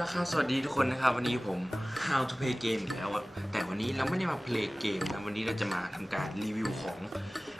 ละครับสวัสดีทุกคนนะครับ วันนี้ผม How to play game อีกแล้วอะแต่วันนี้เราไม่ได้มา play game นะวันนี้เราจะมาทำการรีวิวของ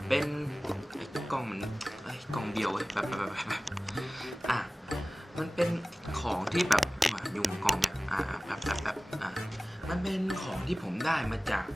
เป็นไอ้กล้องมันไอ้กล้องเดียวเว้ยแบบแบบแบบแบบอะมันเป็นของที่แบบว่ายุงกล้องเนี่ยอ่าแบบแบบแบบอ่ามันเป็นของที่ผมได้มาจาก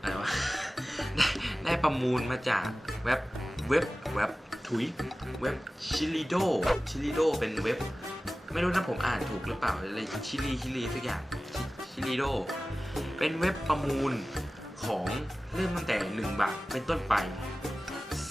อะไรวะได้ได้ประมูลมาจากเว็บเว็บเว็บถุยเว็บชิลิโดชิลิโดเป็นเว็บ ไม่รู้นะผมอ่านถูกหรือเปล่าอะไรชิลีชิลีสักอย่างชิลิโด เป็นเว็บประมูลของเริ่มตั้งแต่ 1 บาทเป็นต้นไป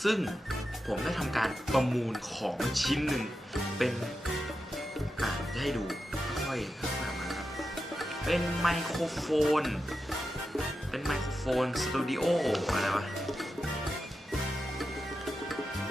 ซึ่งผมได้ทำการประมูลของชิ้นหนึ่งเป็นอ่านจะให้ดูค่อยๆมาครับ เป็นไมโครโฟน เป็นไมโครโฟนสตูดิโออะไรวะ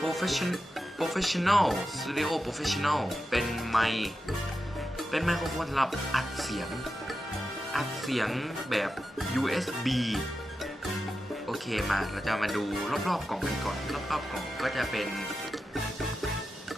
professional professional studio professional เป็นไมค์เป็นไมโครโฟนสำหรับอัดเสียง อัดเสียงแบบ USB โอเคมาเราจะมาดูรอบๆกล่องกันก่อน รอบๆกล่องก็จะเป็น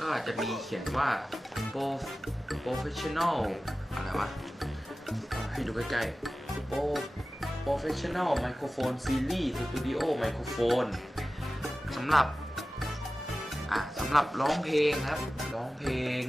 ก็จะมีเขียนว่า pro professional อะไรวะให้ดูใกล้ๆ Pro Professional Microphone Series Studio Microphone สำหรับ อะสำหรับร้องเพลงครับ ร้องเพลง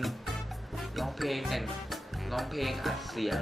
ร้องเพลงแต่งร้องเพลงอัดเสียง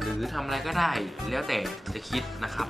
หรือทำอะไรก็ได้ แล้วแต่จะคิดนะครับ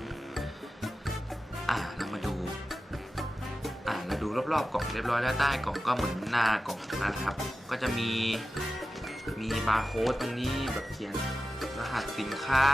อะเรามาดู อะเราดูรอบๆกล่องเรียบร้อยแล้วใต้กล่องก็เหมือนหน้ากล่องนะครับ ก็จะมีมีบาร์โค้ดตรงนี้แบบเขียนรหัสสินค้า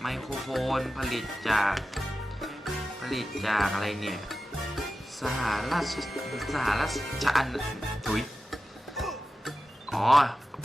ไมโครโฟนผลิตจาก ผลิตจากอะไรเนี่ย สหราชสหราชอาณาถุยอ๋อ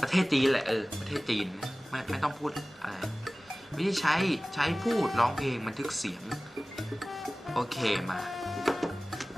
ประเทศจีนแหละเออ ประเทศจีน ไม่ไม่ต้องพูดอะไรวิธีใช้ใช้พูดร้องเพลงบันทึกเสียง โอเคมา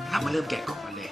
เรามาเริ่มแกะกล่องกันเลย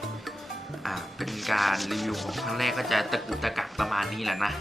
อ่า เป็นการรีวิวของครั้งแรกก็จะตะกุตะกักประมาณนี้แหละนะ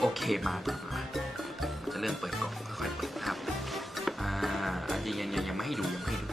โอเคมามาจะเริ่มเปิดกล่องค่อยๆเปิดครับ อ่าอันจริงยังยังยังไม่ให้ดูยังไม่ให้ดู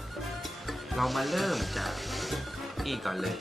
เรามาเริ่มจาก นี่ก่อนเลย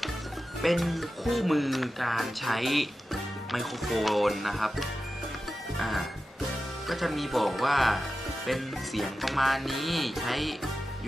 เป็นคู่มือการใช้ไมโครโฟนนะครับ อ่า ก็จะมีบอกว่าเป็นเสียงประมาณนี้ใช้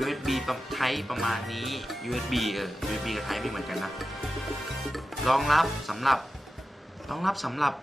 USB ประไทประมาณนี้ USB เออ USB กับไทไม่เหมือนกันนะ รองรับสำหรับ รองรับสำหรับ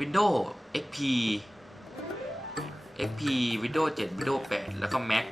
Windows XP XP Windows 7 Windows 8 แล้วก็ Mac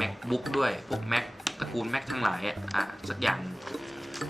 MacBook ด้วย พวก Mac ตระกูล Mac ทั้งหลายอะสักอย่าง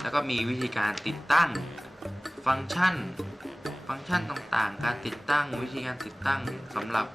แล้วก็มีวิธีการติดตั้งฟังก์ชัน ฟังก์ชันต่างๆ การติดตั้งวิธีการติดตั้งสำหรับ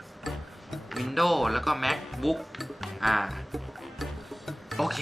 Windows แล้วก็ MacBook อ่าโอเค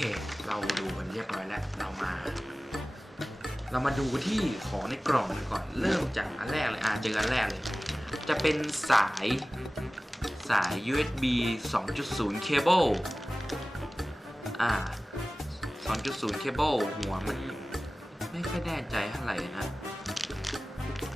เราดูกันเรียบร้อยแล้ว เรามา เรามาดูที่ของในกล่องก่อน เริ่มจากอันแรกเลย อ่าเจออันแรกเลย จะเป็นสายสาย USB 2.0 เคเบิล อ่า2.0เคเบิลหัวมันไม่ค่อยแน่ใจเท่าไหร่นะ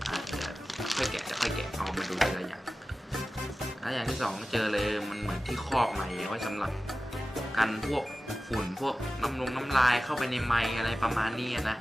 อ่าเดี๋ยวค่อยแกะจะค่อยแกะเอามาดูทีละอย่างอันอย่างที่สองเจอเลยมันเหมือนที่ครอบไม้ไว้สำหรับกันพวกฝุ่นพวกน้ำลงน้ำลายเข้าไปในไม้อะไรประมาณนี้นะ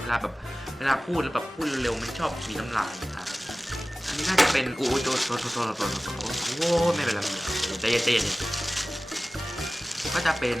เวลาแบบเวลาพูดแล้วแบบพูดเร็วๆมันชอบมีน้ำลายครับอันนี้น่าจะเป็นโอ้โทษโทษโทษโทษโทษโทษโอ้โหไม่เป็นไรใจเย็นใจเย็น ก็จะเป็น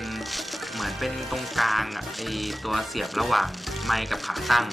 เหมือนเป็นตรงกลางอะไอตัวเสียบระหว่างไมค์กับขาตั้ง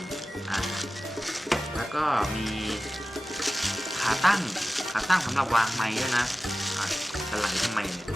อ่าแล้วก็มีขาตั้งขาตั้งสำหรับวางไมค์ด้วยนะอะจะไหลทำไมเนี่ย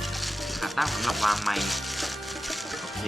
ขาตั้งสำหรับวางไมค์โอเค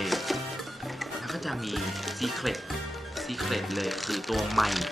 แล้วก็จะมี Secret Secret เลยคือตัวไมค์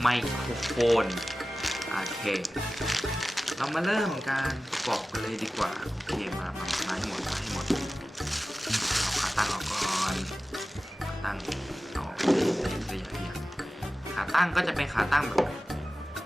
ไมโครโฟนโอเค เรามาเริ่มการประกอบกันเลยดีกว่า โอเคมามา ตั้งก็จะเป็นขาตั้งแบบ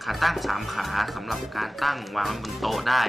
ขาตั้งสามขาสำหรับการตั้งวางบนโต๊ะได้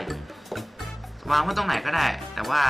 วางไว้ตรงไหนก็ได้ แต่ว่า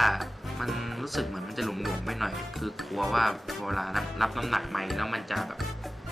มันรู้สึกเหมือนมันจะหลวมๆไปหน่อย คือกลัวว่าเวลารับรับน้ำหนักใหม่แล้วมันจะแบบ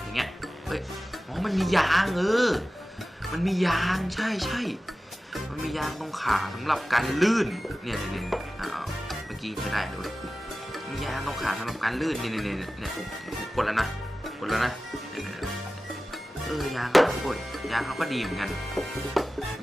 อย่างเงี้ยเฮ้ยอ๋อมันมียางเออมันมียางใช่ใช่มันมียางตรงขาสำหรับการลื่นเนี่ยเนี่ยเนี่ยอ่าเมื่อกี้ใช้ได้เลยมียางตรงขาสำหรับการลื่นเนี่ยเนี่ยเนี่ยเนี่ยผมกดแล้วนะกดแล้วนะเนี่ย ออยางโอ้ยยางเขาก็ดีเหมือนกัน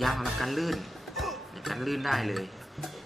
ยางสำหรับการลื่นการลื่นได้เลย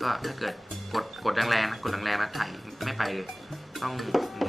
ก็ถ้าเกิดกดกดแรงๆนะกดแรงๆนะไถไม่ไปเลย ต้อง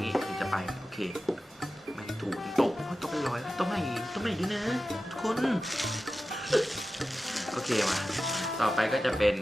นี้ถึงจะไปโอเคไม่ถูกตกตกลอยตกไม่ตกไม่ด้วยนะทุกคนโอเคมาต่อไปก็จะเป็น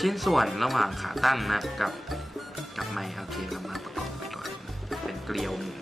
ชิ้นส่วนระหว่างขาตั้งนะกับกับไม้โอเคเรามาประกอบกันก่อนเป็นเกลียวหมุ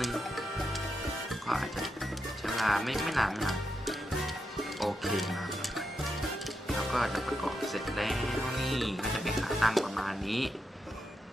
นึ่งก็อาจจะใช้เวลาไม่ไม่นานไม่นาโอเคมาแล้วก็จะประกอบเสร็จแล้วนี่ก็จะเป็นขาตั้งประมาณนี้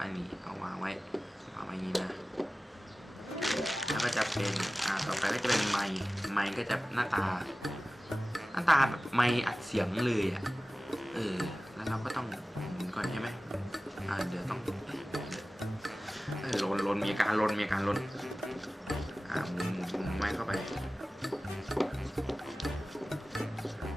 อันนี้เอาวางไว้วางไว้อย่างนี้นะแล้วก็จะเป็นอ่าต่อไปก็จะเป็นไมค์ไมค์ก็จะหน้าตา หน้าตาแบบไมค์อัดเสียงเลยอะเออแล้วเราก็ต้องหมุนก่อนใช่ไหมอ่าเดี๋ยวต้องเออลนลนมีอาการลนมีอาการลน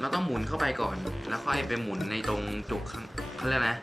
เราต้องหมุนเข้าไปก่อน แล้วค่อยไปหมุนในตรงจุกข้างเขาเรียกนะ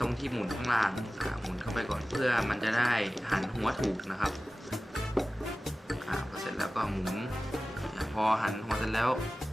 ตรงที่หมุนข้างล่างหมุนเข้าไปก่อนเพื่อมันจะได้หันหัวถูกนะครับอ่าพอเสร็จแล้วก็หมุนพอหันหัวเสร็จแล้ว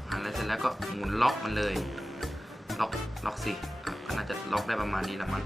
หันอะไรเสร็จแล้วก็หมุนล็อกมันเลย ล็อกล็อกสิก็น่าจะล็อกได้ประมาณนี้แหละมั้ง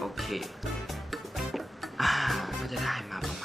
โอเคอ่าก็จะได้มาประ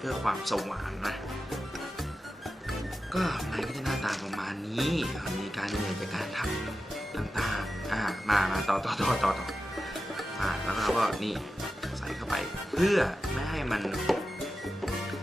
เพื่อความสว่างนะก็มันก็จะหน้าตาประมาณนี้ มีการเหนื่อยจากการทำต่างๆ อ่า มา มาต่อต่อต่อต่อต่ออ่า แล้วเราก็นี่ใส่เข้าไป เพื่อไม่ให้มัน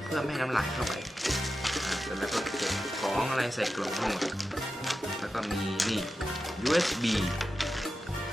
เพื่อไม่ให้น้ำลายเข้าไป อ่าเสร็จแล้วก็เก็บของอะไรใส่กล่องทั้งหมด แล้วก็มีนี่ USB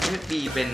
USB เป็น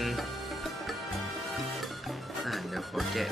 อ่า เดี๋ยวขอแกะ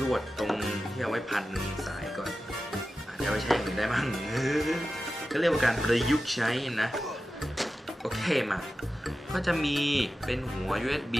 ลวดตรงที่เอาไว้พันสายก่อนอาจจะไปใช้อย่างอื่นได้บ้างก็เรียกว่าการประยุกต์ใช้นะ โอเคมา ก็จะมีเป็นหัว USB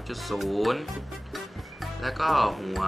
2.0 แล้วก็หัว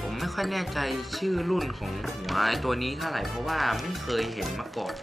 ผมไม่ค่อยแน่ใจชื่อรุ่นของหัวตัวนี้เท่าไหร่เพราะว่าไม่เคยเห็นมาก่อน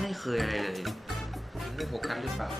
ไม่เคยอะไรเลย ไม่โฟกัสหรือเปล่า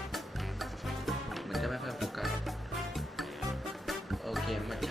มันจะไม่ค่อย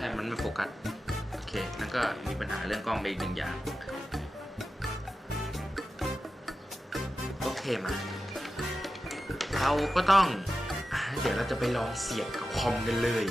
ช่มันไม่โฟกัสโอเคนั่นก็มีปัญหาเรื่องกล้องไปอีกหนึ่งอย่างโอเคมาเราก็ต้องอเดี๋ยวเราจะไปลองเสียบกับคอมกันเลย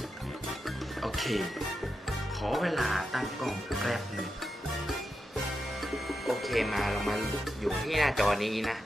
โอเค ขอเวลาตั้งกล้องแป๊บหนึ่งโอเคมาเรามาอยู่ที่หน้าจอนี้นะ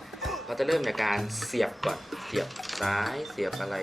เราจะเริ่มจากการเสียบก่อนเสียบซ้ายเสียบอะไร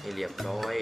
ให้เรียบร้อย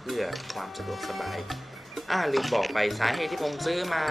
เพื่อความสะดวกสบาย อ่าลืมบอกไปสาเหตุที่ผมซื้อมา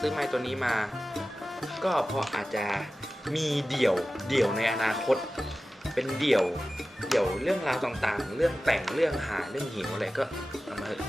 ซื้อไม้ตัวนี้มา ก็เพราะอาจจะมีเดี่ยวเดี่ยวในอนาคต เป็นเดี่ยวเดี่ยวเรื่องราวต่างๆ เรื่องแต่งเรื่องหาเรื่องหิวอะไรก็เอามาเถอะ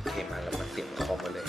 โอเคมาเรามาเสียบคอมกันเลย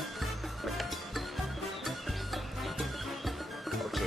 โอเค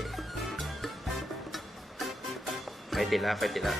ไฟติดแล้วไฟติดแล้ว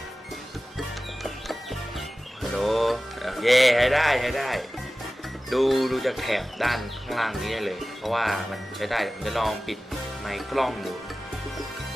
ฮัลโหลเย่ให้ได้ให้ได้ ดูดูจากแถบด้านข้างล่างนี้ได้เลย เพราะว่ามันใช้ได้เดี๋ยวผมจะลองปิดไมค์กล้องดู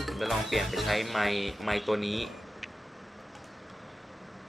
ผมจะลองเปลี่ยนไปใช้ไมค์ไมค์ตัวนี้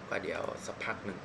ก็เดี๋ยวสักพักหนึ่ง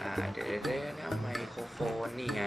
อ่าเดี๋ยวเดี๋ยวนะไมโครโฟนนี่ไง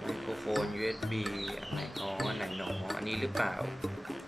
ไมโครโฟน USB อันไหนอ๋ออันไหนหนออันนี้หรือเปล่า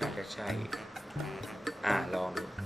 น่าจะใช่ อ่าลองดู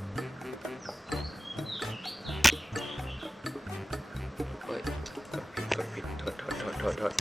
ษโทษ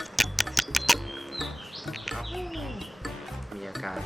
มีอาการ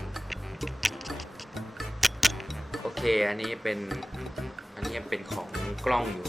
โอเค อันนี้เป็น อันนี้เป็นของกล้องอยู่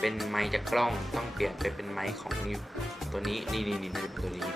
เป็นไมค์จากกล้อง ต้องเปลี่ยนไปเป็นไมค์ของนี่ตัวนี้ นี่นี่นี่น่าจะเป็นตัวนี้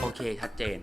โอเค ชัดเจน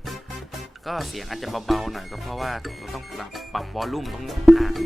ก็เสียงอาจจะเบาๆหน่อยก็เพราะว่าเราต้องปรับปรับวอลลุ่มตรงอะมี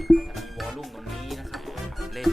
วอลลุ่มตรงนี้ เล่น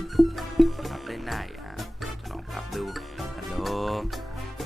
ปรับเล่นได้อะจะลองปรับดูฮัลโหล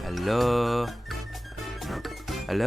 ฮัลโหลฮัลโหล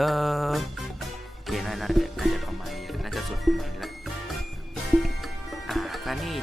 เคน่าน่าจะน่าจะประมาณนี้น่าจะสุดประมาณนี้แล้วอ่าก็นี่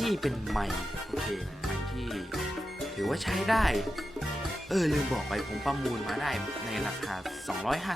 นี่เป็นไม้โอเคไม้ที่ถือว่าใช้ได้ เออลืมบอกไปผมประมูลมาได้ในราคา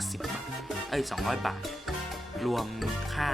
250 บาท เอ้ย 200 บาท รวมค่า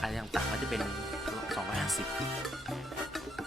อะไรต่างๆก็จะเป็น 250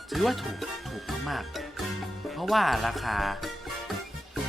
ถือว่าถูกถูกมากๆ เพราะว่าราคา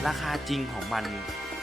ราคาจริงของมัน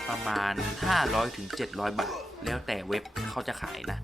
ประมาณ 500ถึง700 บาท แล้วแต่เว็บเขาจะขายนะ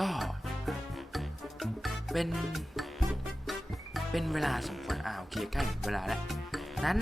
ก็ เป็น เป็นเวลาสมควรอ่าโอเคียใกล้เวลาแล้ว นั้น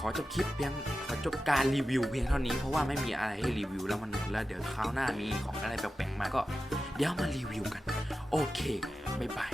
ขอจบคลิปเพียงขอจบการรีวิวเพียงเท่านี้เพราะว่าไม่มีอะไรให้รีวิวแล้วมันแล้วเดี๋ยวคราวหน้ามีของอะไรแปลกๆมาก็ เดี๋ยวมารีวิวกัน โอเค บ๊ายบาย